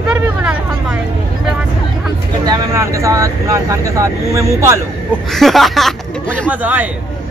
जिधर भी बुला हम आएँगे इमरान खान की हम मैं इमरान के साथ इमरान खान के साथ मुँह में मुँह पालो। मुझे मज़ा आए।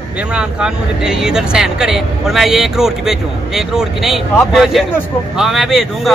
फिर इमरान खान मुझे इधर सहन करे और मैं ये एक करोड़ की बेचूं। एक करोड़ की नहीं आप भेजेंगे उसको? हाँ मैं भेज दूँगा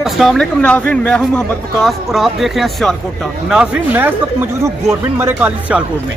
असलम नाजरीन मैं हूँ मोहम्मद वकास और आप देख रहे हैं सियालकोटा नाजरीन मैं इस वक्त मौजूद हूँ गवर्नमेंट मरे कॉलेज सियालकोट में।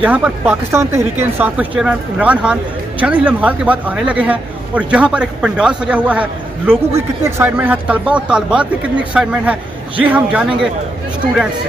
यहाँ पर पाकिस्तान तहरीक इंसाफ के चेयरमैन इमरान खान चंद ही लम्हात के बाद आने लगे हैं और यहाँ पर एक पंडाल सजा हुआ है। लोगों की कितनी एक्साइटमेंट है तलबा और तालबात की कितनी एक्साइटमेंट है ये हम जानेंगे स्टूडेंट से।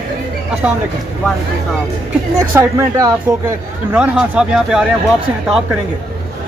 अस्सलाम वालेकुम। कितनी एक्साइटमेंट है आपको कि इमरान खान साहब यहाँ पे आ रहे हैं वो आपसे खिताब करेंगे।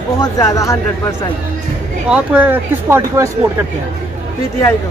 बहुत ज़्यादा हंड्रेड परसेंट आप किस पार्टी को सपोर्ट करते हैं? पी टी आई को।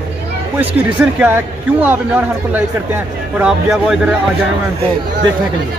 वो इसकी रीज़न क्या है? क्यों आप इमरान खान को लाइक करते हैं? और आप जो है वो इधर आ जाए हुए हैं उनको देखने के लिए?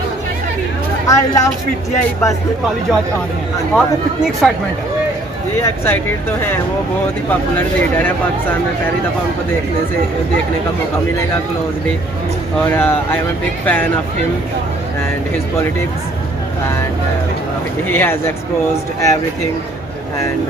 I love P T I बस काली जात आ रहे हैं। आपको कितनी एक्साइटमेंट है? ये एक्साइटेड तो हैं वो बहुत ही पॉपुलर लीडर है पाकिस्तान में। पहली दफ़ा उनको देखने से देखने का मौका मिलेगा क्लोजली और I am a big fan of him and his politics and he has exposed everything and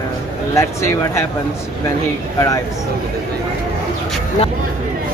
let's see what happens when he arrives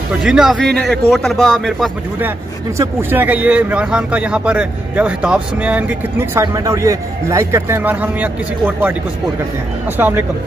तो जी नाजीन एक और तलबा मेरे पास मौजूद हैं। इनसे पूछते हैं कि ये इमरान खान का यहाँ पर जब खिताब सुने हैं इनकी कितनी एक्साइटमेंट है और ये लाइक करते हैं इमरान खान या किसी और पार्टी को सपोर्ट करते हैं? अस्सलाम वालेकुम।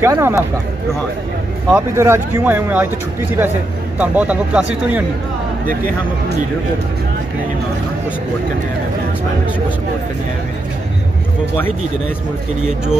क्या नाम है आपका? आप इधर आज क्यों आए हुए हैं? आज तो छुट्टी थी वैसे। तलबा और तलबा क्लासेस तो नहीं होनी देखिए हम अपने लीडर को अपने इमरान खान को सपोर्ट करने आए हुए हैं प्राइम मिनिस्टर को सपोर्ट करने आए हुए हैं। वो वाहिद लीडर है इस मुल्क के लिए जो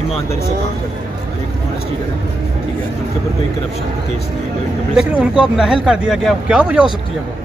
ईमानदारी से काम करते हैं। एक ऑनेस्ट लीडर है। ठीक है उनके ऊपर कोई करप्शन का केस नहीं। लेकिन उनको अब नहल कर दिया गया, क्या वजह हो सकती है वो?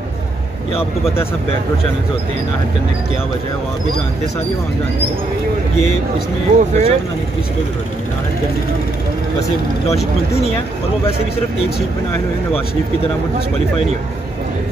ये आपको पता है सब बैकडोर चैनल्स होते हैं नाहर करने की क्या वजह है वो आप भी जानते हैं सारी आवाम जानते हैं। ये इसमें वो फिर- बचाव बनाने की किसी को ज़रूरत नहीं है नाहर करने की वैसे लॉजिक मिलती नहीं है और वो वैसे भी सिर्फ़ एक सीट पर नाहर हुए हैं नवाज़ शरीफ की तरह वो डिस्कवालीफाई नहीं हुए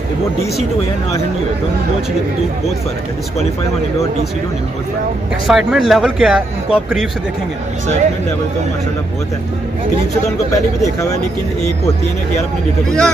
तो वो डी सीट हुए हैं नाहर नहीं हुए तो उनमें बहुत चीज़ें तो बहुत फ़र्क है। डिस्कवालीफाई होने में और डी सीट होने में बहुत फ़र्क है। एक्साइटमेंट लेवल क्या है? उनको आप करीब से देखेंगे। एक्साइटमेंट लेवल तो माशाल्लाह बहुत है। करीब से तो उनको पहले भी देखा हुआ है लेकिन एक होती है ना कि यार अपने लीडर को देखना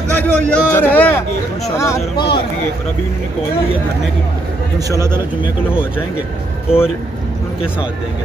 देखेंगे और अभी उन्होंने कॉल दी है धरने की। इंशाल्लाह ताला जुम्मे को लाहौर जाएँगे और उनके साथ देंगे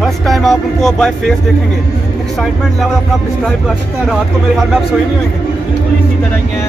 फ़र्स्ट टाइम आप उनको बाय फेस देखेंगे। एक्साइटमेंट लेवल अपना डिस्क्राइब कर सकते हैं। रात को मेरे ख्याल में आप सोए नहीं होंगे। बिल्कुल इसी तरह ही है।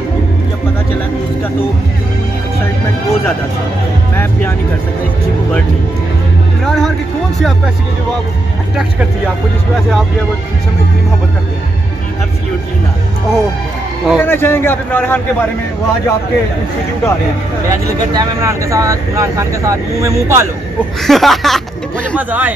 जब पता चला का तो एक्साइटमेंट बहुत ज़्यादा था। मैं बयान नहीं कर सकता इस चीज़ को वर्ड नहीं। इमरान खान की कौन सी आपको ऐसी जो आप अट्रैक्ट करती है आपको जिस वजह से आप जो है वो इनसे इतनी मोहब्बत करते हैं? एब्सोल्युटली ना ओह। कहना चाहेंगे आप इमरान खान के बारे में? वो आज आपके इंस्टीट्यूट आ रहे हैं। मेरा दिल करता है इमरान के साथ इमरान खान के साथ। मुँह में मुँह पालो। मुझे मज़ा आए।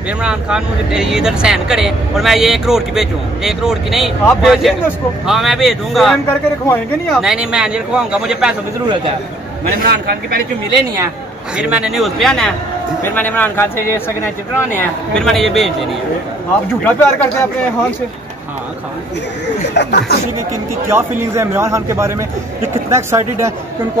फिर इमरान खान मुझे इधर सहन करे और मैं ये एक करोड़ की बेचूं एक करोड़ की नहीं आप भेजेंगे उसको? हाँ मैं भेज दूँगा करके रखवाएँगे नहीं आप? नहीं नहीं मैं नहीं रखवाऊँगा। मुझे पैसों की ज़रूरत है। मैंने इमरान खान की पहले चुम्मी लेनी है। फिर मैंने न्यूज़ पे आना है। फिर मैंने इमरान खान से ये सिग्नेचर कराने हैं। फिर मैंने ये भेज देनी है। आप झूठा प्यार करते हैं अपने खान से। हाँ खान ने किन की क्या फीलिंग्स है इमरान खान के बारे में? ये कितना एक्साइटेड है कि उनको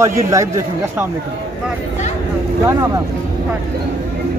आज ये लाइव देखेंगे। अस्सलाम वालेकुम। क्या नाम है आपका?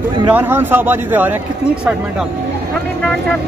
तो इमरान खान साहब आज इधर आ रहे हैं। कितनी एक्साइटमेंट है आपकी? हम इमरान साहब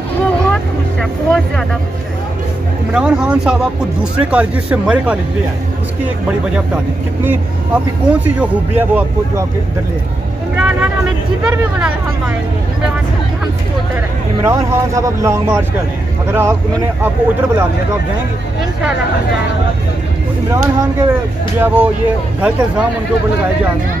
बहुत खुश है बहुत ज़्यादा खुश है। इमरान खान साहब आपको दूसरे कॉलेज से मरे कॉलेज ले आए उसकी एक बड़ी वजह बता दें। कितनी आपकी कौन सी जो खूबी है वो आपको जो आपके इधर ले आए इमरान खान हमें जिधर भी बुला हम आएँगे। इमरान खान की हम सपोर्टर हैं। इमरान खान साहब अब लॉन्ग मार्च कर रहे हैं। अगर आप उन्होंने आपको उधर बुला लिया तो आप जाएँगे? इंशाल्लाह हम जाएँगे। तो इमरान खान के जो है वो ये गलत इल्ज़ाम उनके ऊपर लगाए जा रहे हैं।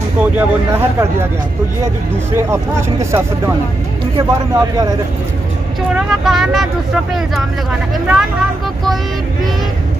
उनको जो है वो नहर कर दिया गया। तो ये जो दूसरे अपोजिशन के सियासतदान हैं उनके बारे में आप क्या राय रखते हैं? चोरों का काम है दूसरों पे इल्ज़ाम लगाना इमरान खान को कोई भी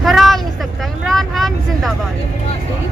हरा ही नहीं सकता इमरान खान जिंदाबाद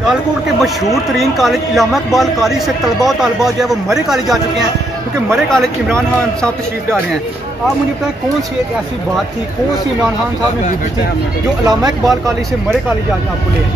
सियालकोट के मशहूर तरीन कॉलेज इलामा इकबाल कॉलेज से तलबा तलबा जो है वो मरे कॉलेज जा चुके हैं, क्योंकि मरे कॉलेज इमरान खान साहब तशरीफ़ ला रहे हैं आप मुझे बताएँ कौन सी एक ऐसी बात थी, कौन सी इमरान खान साहब ने जीती थी जो इलामा इकबाल कॉलेज से मरे कॉलेज आज आपको ले आए?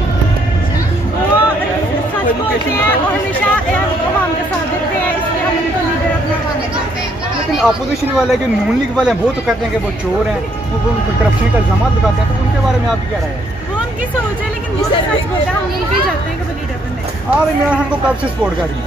लेकिन अपोजिशन वाले जो नून लीग वाले हैं वो तो कहते हैं कि वो चोर हैं वो वो उनको करप्शन का इल्ज़ाम लगाते हैं तो उनके बारे में आप क्या राय है? वो उनकी सोच है लेकिन वो सच बोलता है हम मिलके जाते हैं कभी लीडर बनने। आप इमरान खान को कब से सपोर्ट कर रही हैं?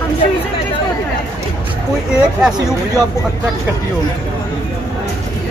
हम सीज़न पे सपोर्ट करें कोई एक ऐसी यूथ जो आपको अट्रैक्ट करती हो?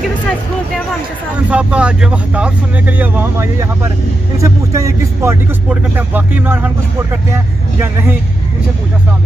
कि हैं के खान साहब का जो हताब सुनने के लिए अवाम आई है यहाँ पर। इनसे पूछते हैं ये किस पार्टी को सपोर्ट करते हैं? बाकी इमरान खान को सपोर्ट करते हैं या नहीं? इनसे पूछा सलाम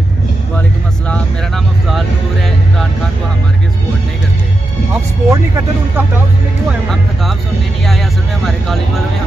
वालेकुम अस्सलाम। मेरा नाम अफजाल नूर है। इमरान खान को हमारे के सपोर्ट नहीं करते। आप सपोर्ट नहीं करते तो उनका हताब सुनने क्यों आए हम खिताब सुनने नहीं आए। असल में हमारे कॉलेज वालों ने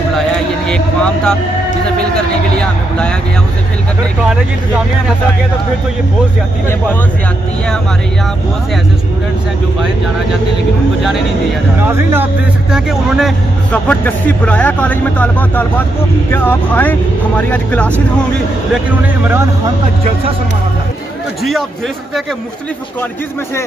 बुलाया। है ये एक फॉर्म था जिसे फिल करने के लिए हमें बुलाया गया। उसे फिल करने कॉलेज इंतजामिया ने ऐसा किया तो फिर तो ये बहुत ज़्यादा ये बहुत ज्यादती है। हमारे यहाँ बहुत से ऐसे स्टूडेंट्स हैं जो बाहर जाना चाहते हैं लेकिन उनको जाने नहीं दिया जा रहा नाजरीन आप देख सकते हैं कि उन्होंने ज़बरदस्ती बुलाया कॉलेज में तालबा तालबात को कि आप आए हमारी आज क्लासेज होंगी, लेकिन उन्हें इमरान खान का जलसा सुनवाना था। तो जी, आप देख सकते हैं कि मुख्तलिफ़ कॉलेज में से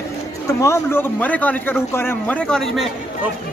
तमाम लोग मरे कॉलेज का रुख कर रहे हैं। मरे कॉलेज में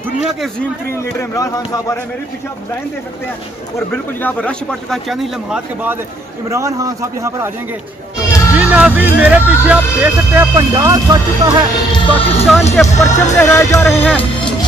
दुनिया के अजीम तरीन लीडर इमरान खान साहब आ रहे हैं। मेरे पीछे आप लाइन देख सकते हैं। और बिल्कुल जनाब, रश पड़ चुका है चंद ही लम्हात के बाद। इमरान खान साहब यहाँ पर आ जाएँगे। जी नाजीन मेरे पीछे आप देख सकते हैं, पंडाल सज चुका है। पाकिस्तान के परचम लहराए जा रहे हैं।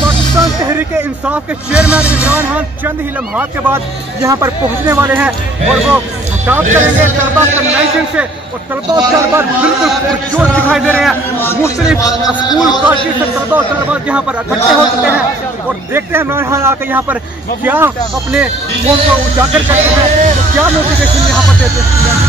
पाकिस्तान तहरीक इंसाफ के चेयरमैन इमरान खान चंद ही लम्हात के बाद यहाँ पर पहुँचने वाले हैं। और वो खिताब करेंगे, तलबा कन्वेंशन से, और तलबा और तलबा बिल्कुल पुरजोश दिखाई दे रहे हैं। मुख्तलिफ़ स्कूल, कॉलेज से तलबा और तलबा यहाँ पर इकट्ठे हो चुके हैं, और देखते हैं इमरान यहाँ आकर यहाँ पर क्या अपने फ़ोन को उजागर करते हैं क्या मोटिवेशन यहाँ पर देते हैं।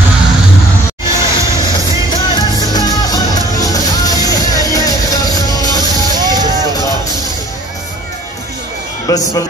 बिस्मिल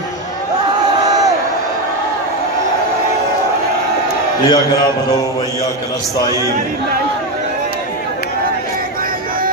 बलो वैया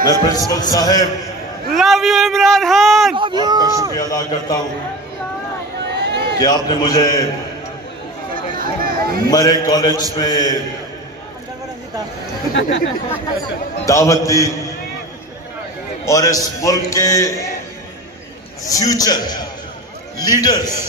मैं प्रिंसिपल साहब लव यू इमरान खान आपका शुक्रिया अदा करता हूँ कि आपने मुझे मरे कॉलेज में दावत दी और इस मुल्क के फ्यूचर लीडर्स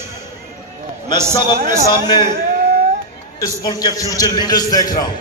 मैं सब अपने सामने इस मुल्क के फ्यूचर लीडर्स देख रहा हूँ।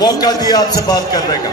मौका दिया आपसे बात करने का।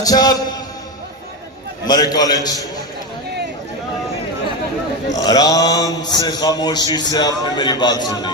अच्छा मरे कॉलेज आराम से खामोशी से आपने मेरी बात सुनी।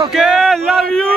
ओके लव यू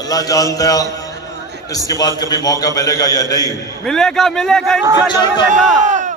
अल्लाह जानता है इसके बाद कभी मौका मिलेगा या नहीं। मिलेगा मिलेगा इंशाल्लाह मिलेगा।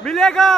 मिलेगा।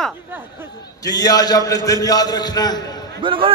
कि ये आज आपने दिन याद रखना है। बिल्कुल।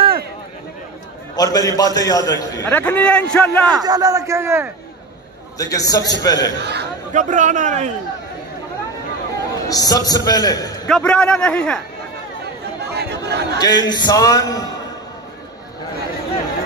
और मेरी बातें याद रखनी है रखनी है इंशाल्लाह। इंशाल्लाह रखेंगे। देखिए सबसे पहले घबराना नहीं। सबसे पहले घबराना नहीं है। कि इंसान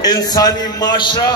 इंसानी माशरा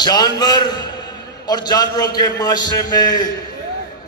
जानवर और जानवरों के माशरे में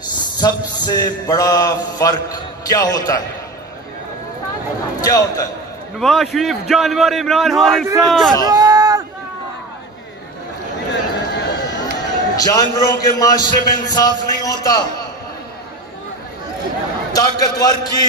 सबसे बड़ा फ़र्क क्या होता है? क्या होता है? नवाज़ शरीफ जानवर इमरान खान इंसान जानवरों के माशरे में इंसाफ नहीं होता। ताकतवर की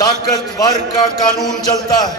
ताकतवर का कानून चलता है।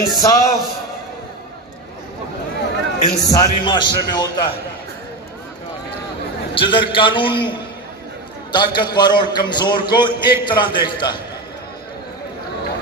इंसाफ इंसानी माशरे में होता है। जिधर कानून ताकतवर और कमज़ोर को एक तरह देखता है।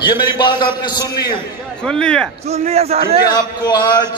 ये मेरी बात आपने सुननी है? सुन लिया सुन लिया क्योंकि आपको आज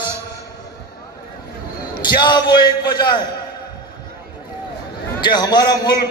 क्या वो एक वजह है कि हमारा मुल्क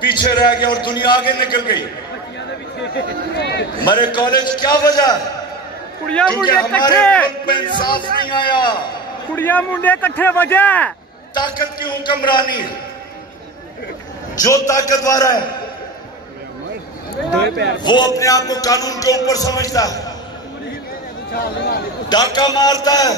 पीछे रह गया और दुनिया आगे निकल गई। हमारे कॉलेज क्या वजह है? कुड़िया क्योंकि मुंडे हमारे मुल्क में इंसाफ नहीं आया। कुड़िया मुंडे कट्ठे वजह। ताकत की हुक्मरानी है। जो ताकतवर है वो अपने आप को कानून के ऊपर समझता है। डाका मारता है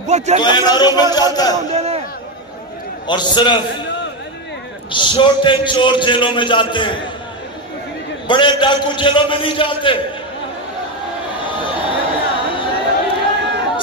तो एनआरओ मिल जाता है। और सिर्फ़ छोटे चोर जेलों में जाते हैं बड़े डाकू जेलों में नहीं जाते।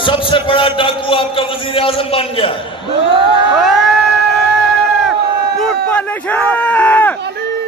सबसे बड़ा डाकू आपका वज़ीर आज़म बन गया। पॉलिश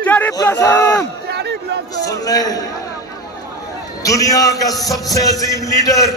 चेरी ब्लॉसम सुन ले। दुनिया का सबसे अजीम लीडर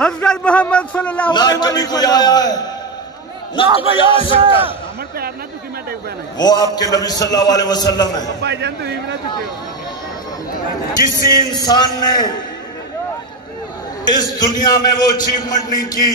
हज़रत मोहम्मद सल्लल्लाहु ना अलैहि कभी कोई वसल्लम। आया है ना कभी आ सकता है। वो आपके नबी सल्लल्लाहु अलैहि वसल्लम है। किसी इंसान ने इस दुनिया में वो अचीवमेंट नहीं की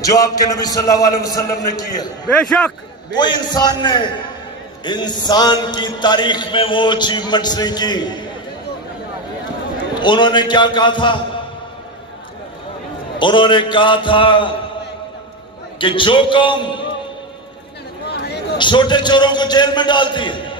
जो आपके नबी सल्लल्लाहु अलैहि वसल्लम ने की है। बेशक। कोई इंसान ने इंसान की तारीख में वो अचीवमेंट्स नहीं की। उन्होंने क्या कहा था? उन्होंने कहा था कि जो कौम छोटे चोरों को जेल में डालती है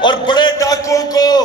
और बड़े डाकुओं को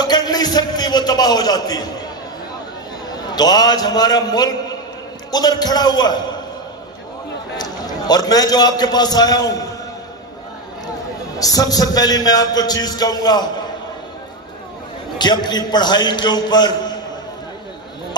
पकड़ नहीं सकती, वो तबाह हो जाती है। तो आज हमारा मुल्क उधर खड़ा हुआ है। और मैं जो आपके पास आया हूँ, सबसे पहले मैं आपको चीज़ कहूँगा कि अपनी पढ़ाई के ऊपर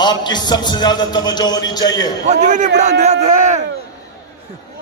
आपकी सबसे ज़्यादा तवज्जो होनी चाहिए।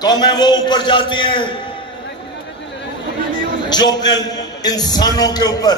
कौमें वो ऊपर जाती हैं जो अपने इंसानों के ऊपर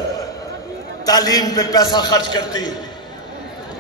तालीम पे पैसा खर्च करती है।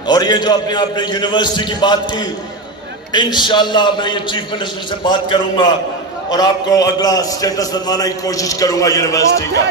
और ये जो अपने आपने यूनिवर्सिटी की बात की इनशाला मैं ये चीफ मिनिस्टर से बात करूँगा और आपको अगला स्टेटस बनवाने की कोशिश करूँगा यूनिवर्सिटी का।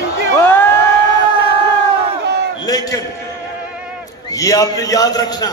लेकिन ये आपने याद रखना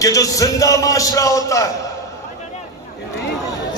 कि जो ज़िंदा माशरा होता है,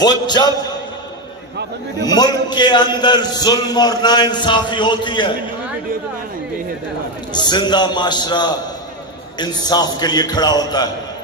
वो जब मुल्क के अंदर जुल्म और नाइंसाफी होती है, ज़िंदा माशरा इंसाफ के लिए खड़ा होता है।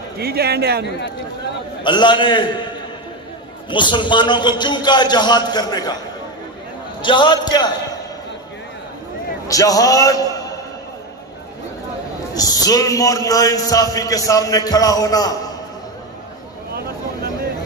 अल्लाह ने मुसलमानों को क्यों कहा जहाद करने का? जहाद क्या जहाद जुल्म और नाइंसाफी के सामने खड़ा होना,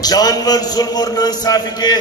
जानवर जुल्म और नाइंसाफी के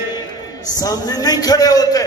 सामने नहीं खड़े होते।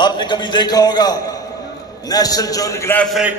आपने कभी देखा होगा, नेशनल जोग्राफिक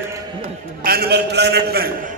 एनिमल प्लेनेट में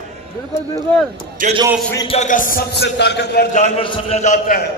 कि जो अफ्रीका का सबसे ताकतवर जानवर समझा जाता है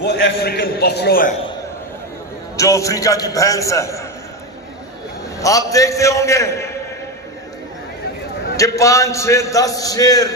वो अफ्रीकन बफलो है जो अफ्रीका की भैंस है। आप देखते होंगे कि पाँच छह दस शेर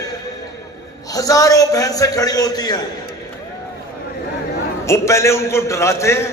हज़ारों भैंसें खड़ी होती हैं। वो पहले उनको डराते हैं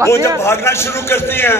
वो जब भागना शुरू करती हैं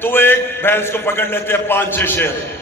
तो वो एक भैंस को पकड़ लेते हैं पाँच छह शेर।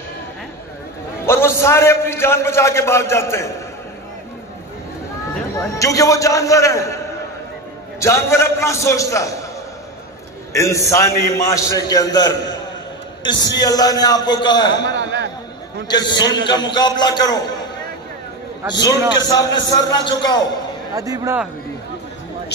और वो सारे अपनी जान बचा के भाग जाते हैं। क्योंकि वो जानवर है। जानवर अपना सोचता है। इंसानी माशरे के अंदर इसलिए अल्लाह ने आपको कहा है कि जुल्म का मुकाबला करो। जुल्म के सामने सर ना झुकाओ।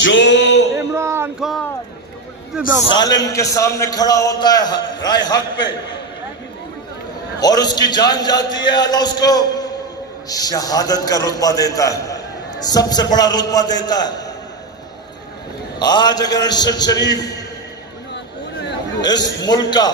जो इमरान खान जालिम के सामने खड़ा होता है राय हक पे और उसकी जान जाती है अल्लाह उसको शहादत का रुतबा देता है। सबसे बड़ा रुतबा देता है। आज अगर अरशद शरीफ इस मुल्क का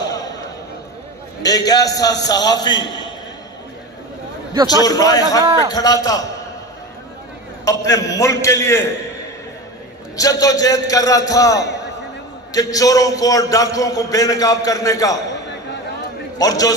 एक ऐसा सहाफी जो जो राय हक पे खड़ा था अपने मुल्क के लिए जद्दोजहद कर रहा था कि चोरों को और डाकुओं को बेनकाब करने का और जो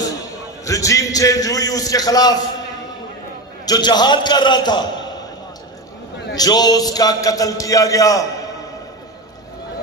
रजीम चेंज हुई उसके खिलाफ, जो जहाद कर रहा था, जो उसका कत्ल किया गया,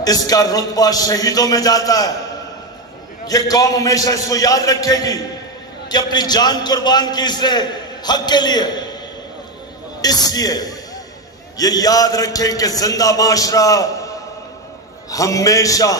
इसका रुतबा शहीदों में जाता है। ये कौम हमेशा इसको याद रखेगी कि अपनी जान कुर्बान की इसने हक के लिए। इसलिए ये याद रखें कि ज़िंदा माशरा हमेशा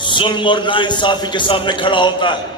जुल्म और नाइंसाफी के सामने खड़ा होता है।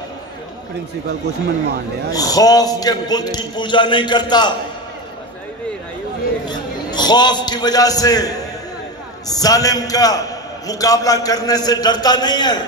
प्रिंसिपल कुछ मनमान लिया। खौफ के बुद्ध की पूजा नहीं करता। खौफ की वजह से जालिम का मुकाबला करने से डरता नहीं है।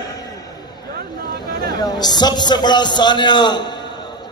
सबसे बड़ा सानिया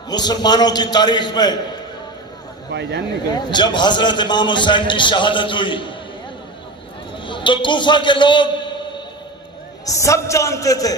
मुसलमानों की तारीख में जब हज़रत इमाम हुसैन की शहादत हुई तो कूफा के लोग सब जानते थे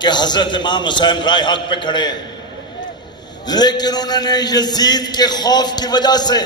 कि हज़रत इमाम हुसैन राय हक पे खड़े हैं। लेकिन उन्होंने यजीद के खौफ की वजह से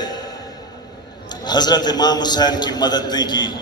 हज़रत इमाम हुसैन की मदद नहीं की।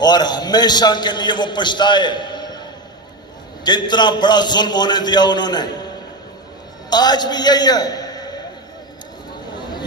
और हमेशा के लिए वो पछताए कि इतना बड़ा जुल्म होने दिया उन्होंने। आज भी यही है।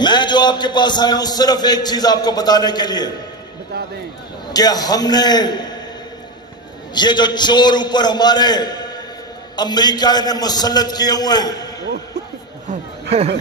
मैं जो आपके पास आया हूँ सिर्फ़ एक चीज़ आपको बताने के लिए बता दें। कि हमने ये जो चोर ऊपर हमारे अमेरिका ने मुसलत किए हुए हैं।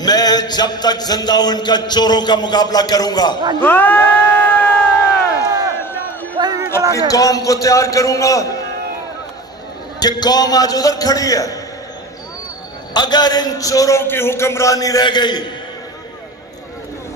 मैं जब तक ज़िंदा हूँ, इनका चोरों का मुकाबला करूँगा। अपनी कौम को तैयार करूँगा कि कौम आज उधर खड़ी है। अगर इन चोरों की हुक्मरानी रह गई,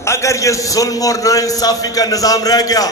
अगर ये जुल्म और नाइंसाफी का निज़ाम रह गया,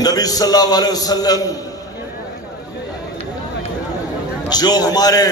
नबी सल्लल्लाहु अलैहि वसल्लम जो हमारे,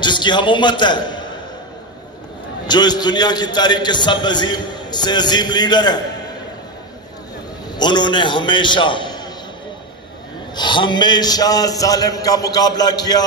जिसकी हम उम्मत है, जो इस दुनिया की तारीख के सब अजीम से अजीम लीडर है, उन्होंने हमेशा हमेशा जालिम का मुकाबला किया।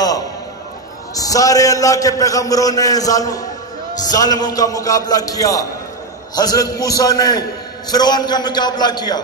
सारे अल्लाह के पैगंबरों ने जालिमों का मुकाबला किया। हज़रत मूसा ने फिरौन का मुकाबला किया।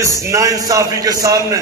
इस नाइंसाफी के सामने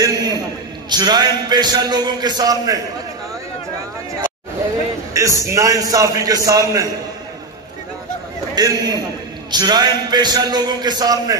इन जुराइम पेशा लोगों के सामने। इस नाइंसाफी के सामने। इन जुराइम पेशा लोगों के सामने।